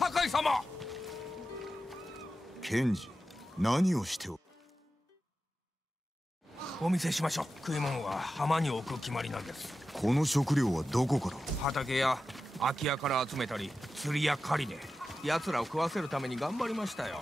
酒井様。検事何をしておお見せしましょう。食い物は浜に置く決まりなんです。この食料はどこから？畑や空き家から集めたり釣りや狩りで奴らを食わせるために頑張りましたよ。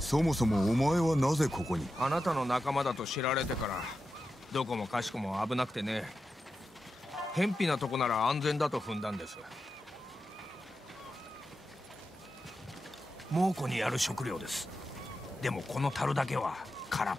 そもそもお前はなぜここに？あなたの仲間だと知られてからどこもかしこも危なくてね偏僻なとこなら安全だと踏んだんです。猛虎にやる食料です。でもこの樽だけは空っ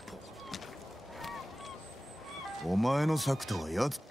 ぽ。お前の策とはやつ。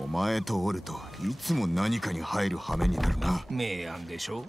お前とおるといつも何かに入る羽目になるな。明暗でしょ？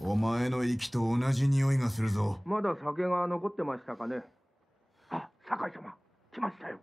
お前の息と同じ匂いがするぞ。まだ酒が残ってましたかね？あ酒井様来ましたよ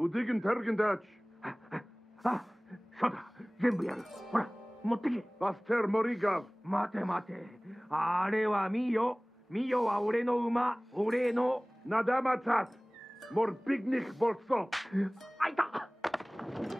無敵んたるけんだっち。あ,あそうだ。全部やる。ほら持ってけバスターモリガフ待て待て。あれはミヨミヨは俺の馬。俺の。ナダマツァツ。モルピクニックボルソン。いた。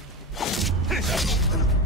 Let's go.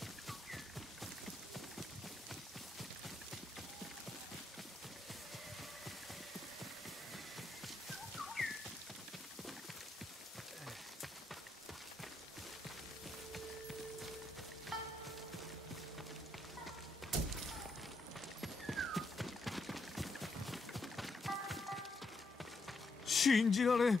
信じられん。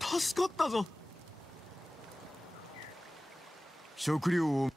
助かったぞ。食料を。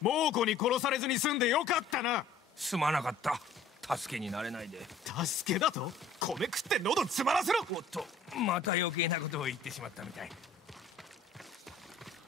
猛虎に殺されずに済んでよかったな。すまなかった。助けになれないで。助けだと？米食って喉詰まらせろ。おっとまた余計なことを言ってしまったみたい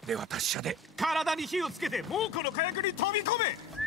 では達者で体に火をつけて猛虎の火薬に飛び込め。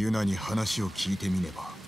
ユナに話を聞いてみねば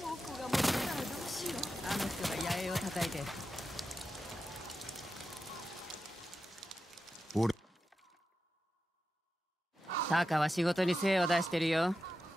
僕が持ってたらどうしようあの人が野営を叩いて俺タカは仕事に精を出してるよ。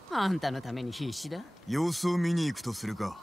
あんたのために必死だ。様子を見に行くとするか。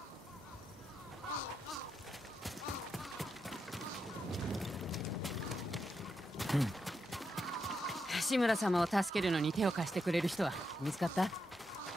志村様を助けるのに手を貸してくれる人は見つかった？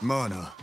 まあな。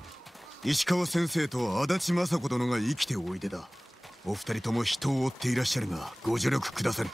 石川先生と足立雅子殿が生きておいでだ。お二人とも人を追っていらっしゃるがご助力くださる。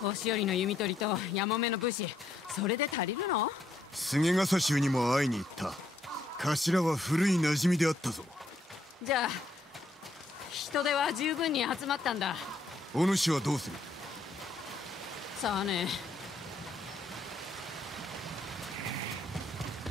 年寄りの弓取りとやもめの武士それで足りるの？菅笠衆にも会いに行った。頭は古い馴染みであったぞ。じゃあ人手は十分に集まったんだ。お主はどうする？さあね。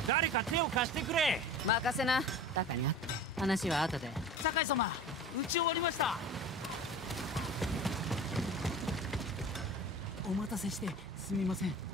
誰か手を貸してくれ。任せな。タカに会って。話は後で。酒井様打ち終わりました。お待たせしてすみません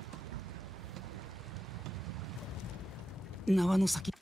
縄の先。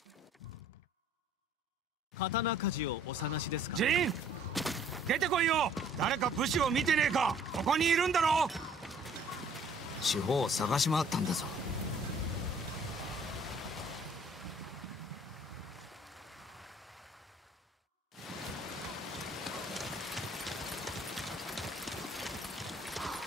刀鍛冶をお探しですか？ジン！出てこいよ！誰か武士を見てねえか！ここにいるんだろ！四方を探し回ったんだぞ。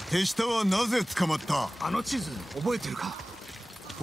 手下はなぜ捕まった？あの地図覚えてるか？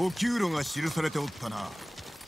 補給路が記されておったな。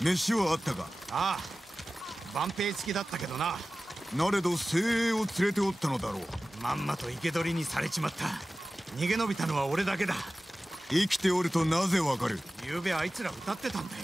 飯はあったか？ああ万平付きだったけどな。なれど精鋭を連れておったのだろう。まんまと生け捕りにされちまった。逃げ延びたのは俺だけだ。生きておるとなぜわかる？昨べあいつら歌ってたんだよ。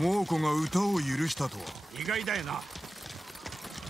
猛虎が歌を許したとは。意外だよな。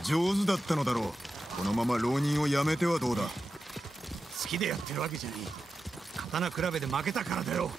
上手だったのだろう。このまま浪人をやめてはどうだ？好きでやってるわけじゃねえ。刀比べで負けたからだよ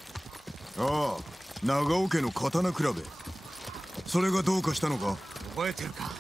ああ長尾家の刀比べ。それがどうかしたのか？覚えてるか？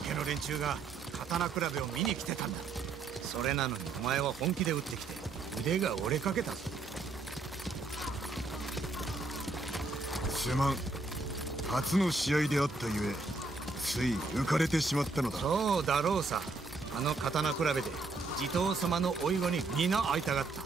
受けの連中が刀比べを見に来てたんだ。それなのにお前は本気で撃ってきて腕が折れかけた。ぞすまん。初の試合であったゆえつい浮かれてしまったのだ。そうだろうさ。あの刀比べで地頭様のおいごに皆会いたがった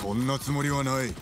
そんなつもりはない。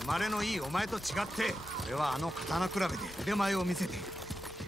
生まれのいいお前と違って俺はあの刀比べで腕前を見せて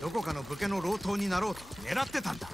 どこかの武家の老頭になろうと狙ってたんだ。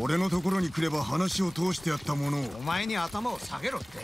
俺のところに来れば話を通してやったものを。お前に頭を下げろって？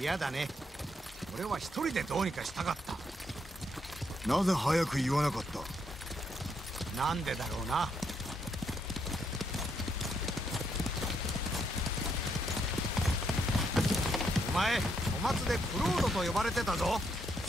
嫌だね。俺は一人でどうにかしたかった。なぜ早く言わなかった？なんでだろうな前お松でクロードと呼ばれてたぞ。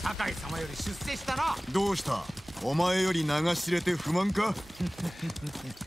酒井様より出世したな。どうした？お前より流し入れて不満か？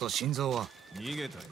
と心臓は。逃げたよ。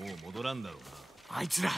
もう戻らんだろうな。あいつら。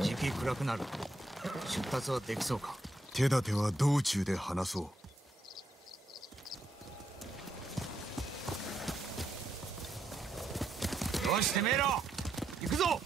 時期暗くなる。出発はできそうか。手立ては道中で話そう。よしてめえら。行くぞ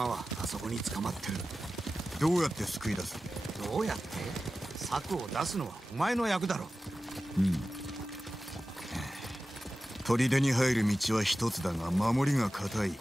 様はあそこに捕まってる。どうやって救い出す？どうやって？策を出すのはお前の役だろ。砦に入る道は一つだが守りが固い。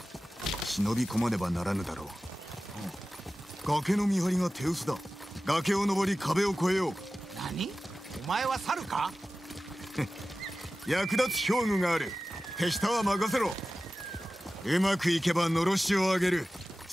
忍び込まねばならぬだろう、崖の見張りが手薄だ。崖を登り壁を越えよう。何？お前は猿か？役立つ兵具がある。手下は任せろ。うまくいけばのろしを上げる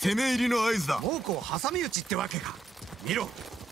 攻め入りの合図だ。猛虎を挟み撃ちってわけか。見ろ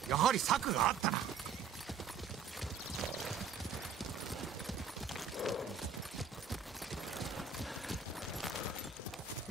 やはり策があったな。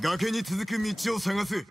崖に続く道を探す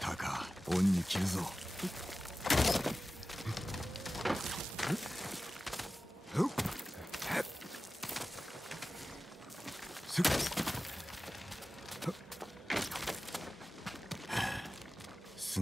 タカ恩に着るぞ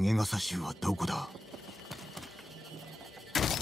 菅笠衆はどこだ？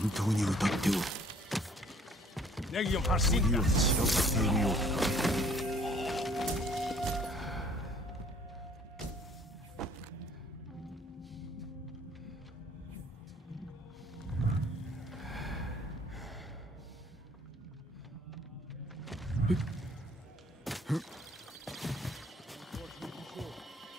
本当に歌っておる。鳥 Harsinta. を散らばっているようだ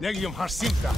Legium Harsinta.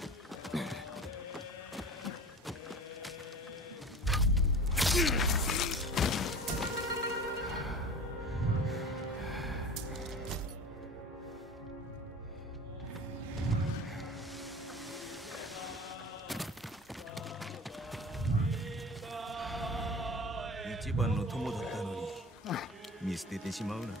捨ててしまうなんて。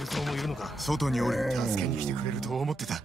輸送もいるのか。外におる。助けに来てくれると思ってた。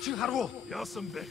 Chiharu! Ja sam back.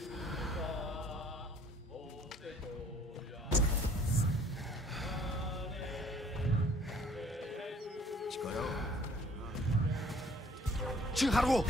Chiharu!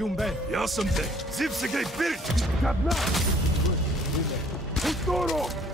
Ljungberg. Ja sam te. Zip se ga i pirk! Kad nas! Futuro!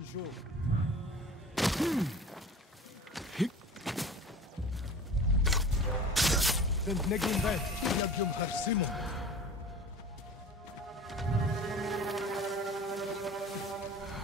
Мэднэ шүү. Тэнд нэг юм байна. Яг юм харсан юм.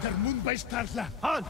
Тэр мөн баястаарлаа. Хаан.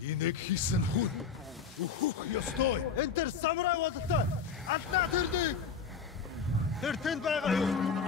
Энийг хийсэн хүн. Үхэх ёстой. Энд тэр самурай бололтой. Алдаа тэрний. Тэр тэнд байгаа юу?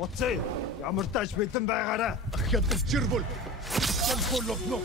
Уцай ямар тач битэн байгаараа. Ах ядч чирбул. Чамхоллог нөх.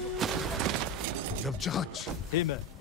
Явж хаач. Тийм ээ.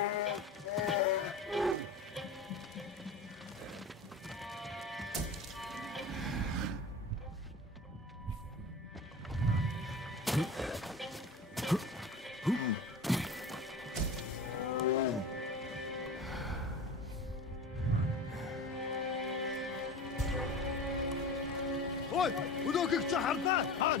өнөөхийг чи хардаа. Хаан.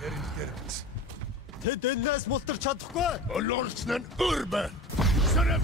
Тэрэн дэрч. Тэд энэс мултарч чадахгүй. Олоорчны нь өөр байна. Сарав.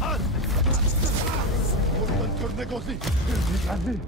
Хаан. Уран төрнэг олны. Гадны.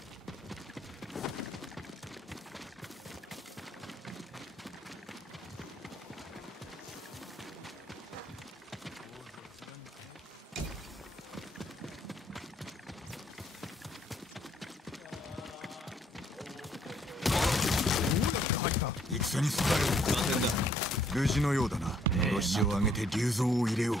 戦に備えろ無事のようだな。のろしを上げて竜蔵を入れよう。よ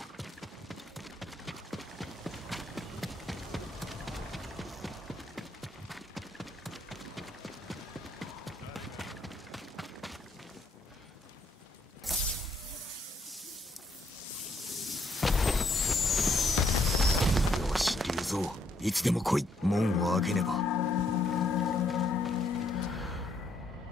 し竜蔵いつでも来い。門を開けねば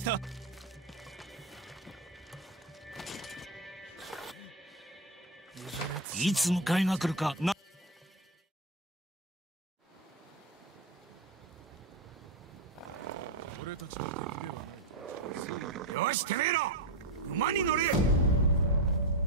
したいつ迎えが来るかな。よしてめえら。馬に乗れ。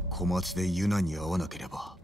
小松でユナに会わなければ。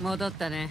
戻ったね。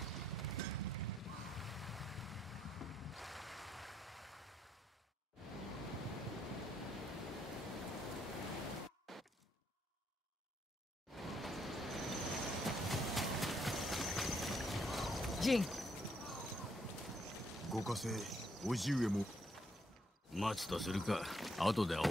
ジン。ご家政叔父上も。待つとするか。後で会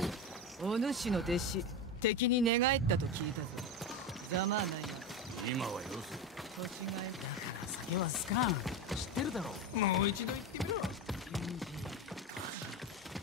おう。お主の弟子敵に寝返ったと聞いたぞ。ざまあないな。今はよ年がい酒はスカン知ってるだろ。もう一度言ってみろ。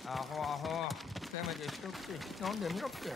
アホアホ。せめて一口飲んでみろって。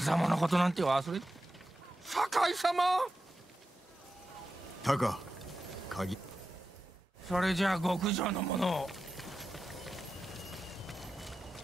狭間のことなんて忘れ。酒井様。タカ鍵それじゃあ極上のもの。を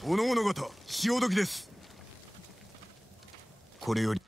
おのおの方潮時です。これより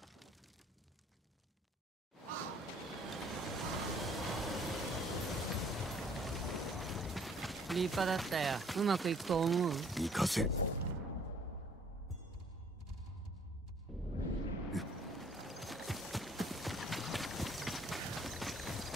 立派だったよ。うまくいくと思う？行かせ。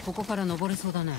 ここから登れそうだね。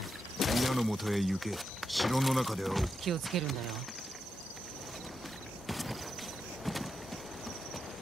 宮の元へ行け。城の中で会おう。気をつけるんだよ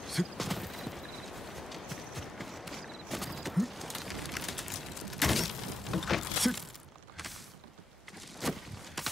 せっせっ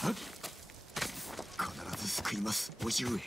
はっ必ず救います。叔父上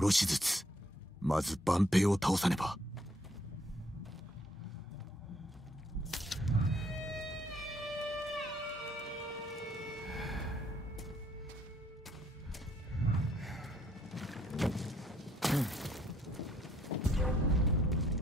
ろし術まず万平を倒さねば。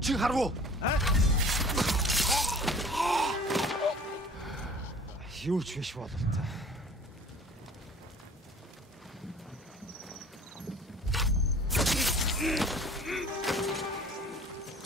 チュハロ又缺说的。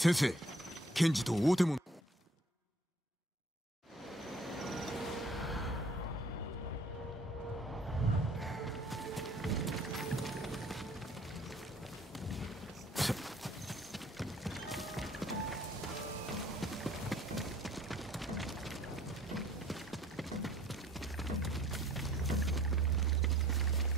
先生。検事と大手門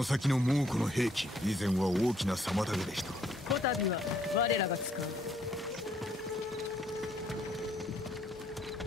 の先の猛虎の兵器以前は大きな妨げでした。こたびは我らが使う。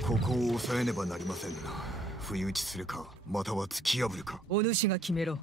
ここを抑えねばなりませんな。不意打ちするかまたは突き破るか。お主が決めろ。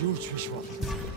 又缺说的。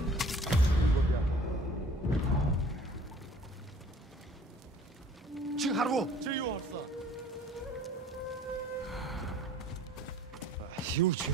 チュハロ这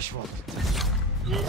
又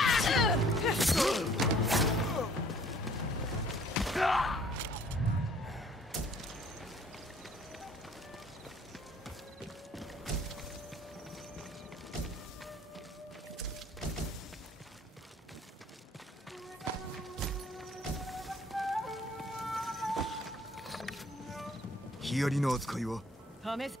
ヒヤリの扱いは？試す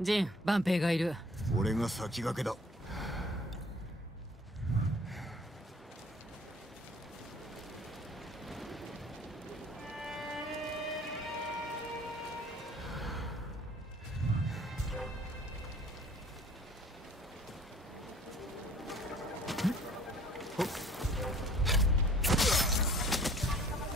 ジン万平がいる。俺が先駆けだ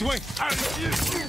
doing?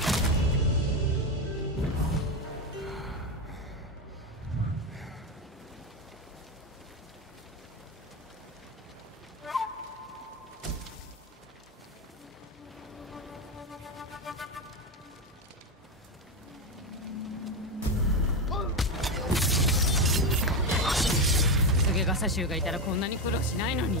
笠衆がいたらこんなに苦労しないのに。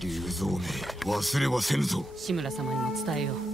竜蔵め忘れはせぬぞ。志村様にも伝えよう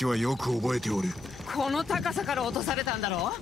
この橋はよく覚えておる。この高さから落とされたんだろ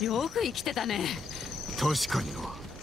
よく生きてたね。確かにな。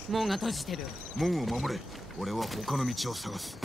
門が閉じてる。門を守れ。俺は他の道を探す。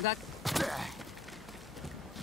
が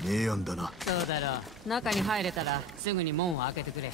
明暗だな。そうだろう。中に入れたらすぐに門を開けてくれ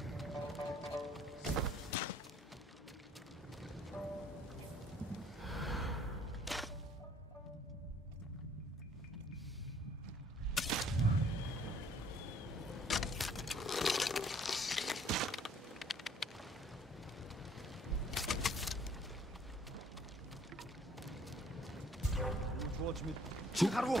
сургуулж мэд. Чи гаргуу.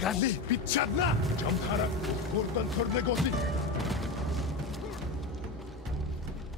Гали бит чадна. Жамхара гурдан төрнэг болли.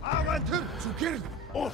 Аван төр зүгэр. Оо.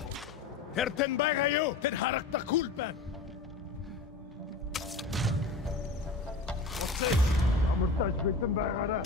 Тэр тэн байгаа юу? Тэр харагдах кул байна. Амар тааж бэлдэн байгаараа.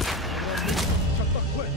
Шатахгүй.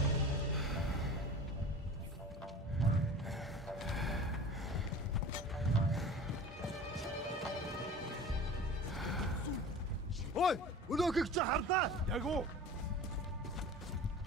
Ой, өнөөхийг чи хардаа. Яг уу.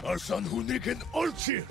Арсан хүнийг нь олчих.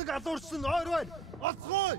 Алсаг алуурсан ойр байна. Оцгой.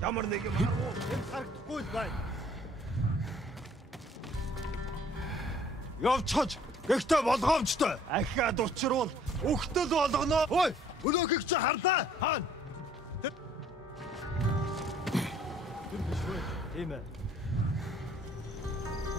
Ямар нэг юм харах уу? Энэ харагдахгүй л байна. Явчихж гэхдээ болгоомжтой. Ахиад учруул үхтэл болгоно. Ой, өнөөхийг чи харлаа. Хаана? Тэр биш үү? Тийм ээ.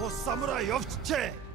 Ус самурай явчихжээ.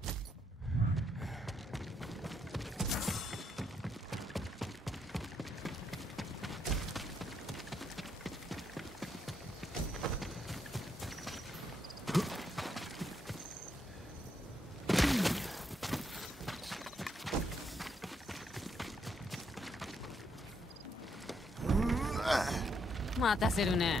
待たせるね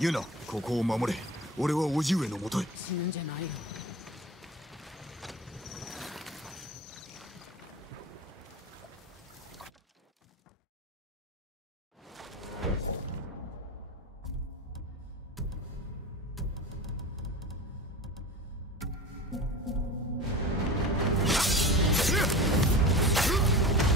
ユナここを守れ。俺は叔父上のもとへ。死ぬんじゃないよ。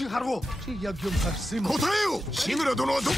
ちはろう答えよ志村殿はど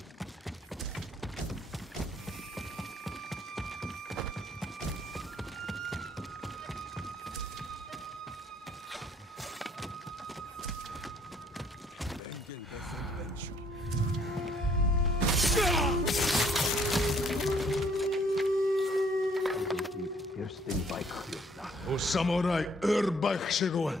samurai örbachshegoen.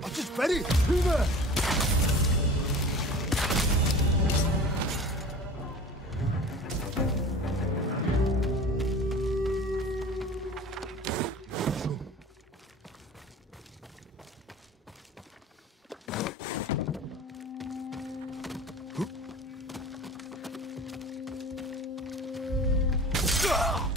Wat is Perry? Huber!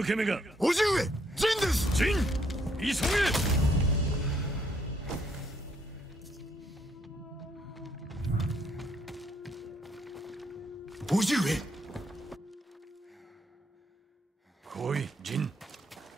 うしたこのケメが叔父上陣です。陣急げ。叔父上。来い陣。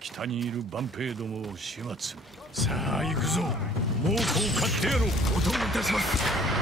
北にいる万兵どもを始末。さあ行くぞ。猛虎を買ってやろう。お供いたします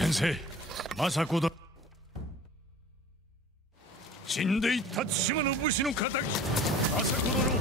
先生政子だ。死んでいった対馬の武士の敵政子殿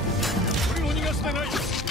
一人も逃がすでない。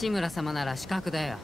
志村様なら資格だよ。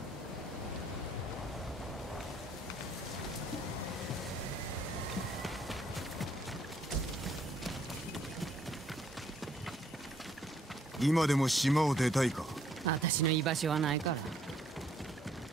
今でも島を出たいか？私の居場所はないから。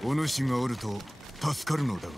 お主がおると助かるのだが。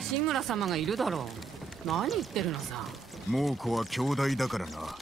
志村様がいるだろう。何言ってるのさ。猛虎は兄弟だからな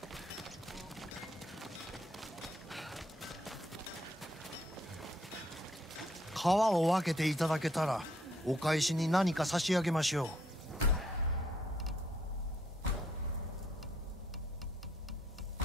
皮を分けていただけたらお返しに何か差し上げましょ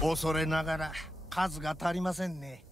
う。恐れながら数が足りませんね。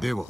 では。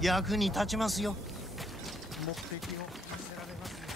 役に立ちますよ目的を見せられますよ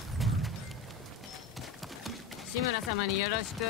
志村様によろしく。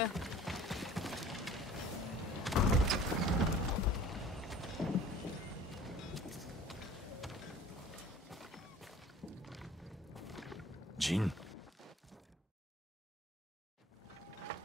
陣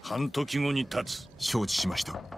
半時後に立つ。承知しました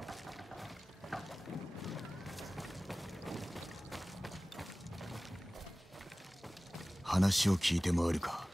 話を聞いて回るか。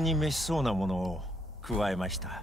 に召しそうなものを加えました。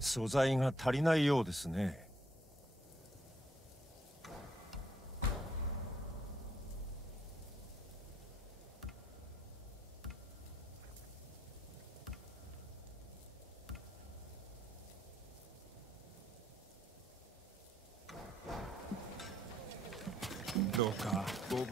素材が足りないようですねどうかご分を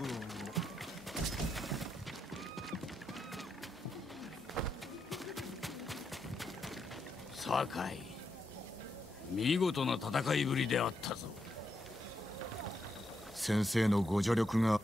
酒井見事な戦いぶりであったぞ。先生のご助力が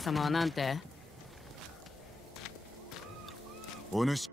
様はなんて？お主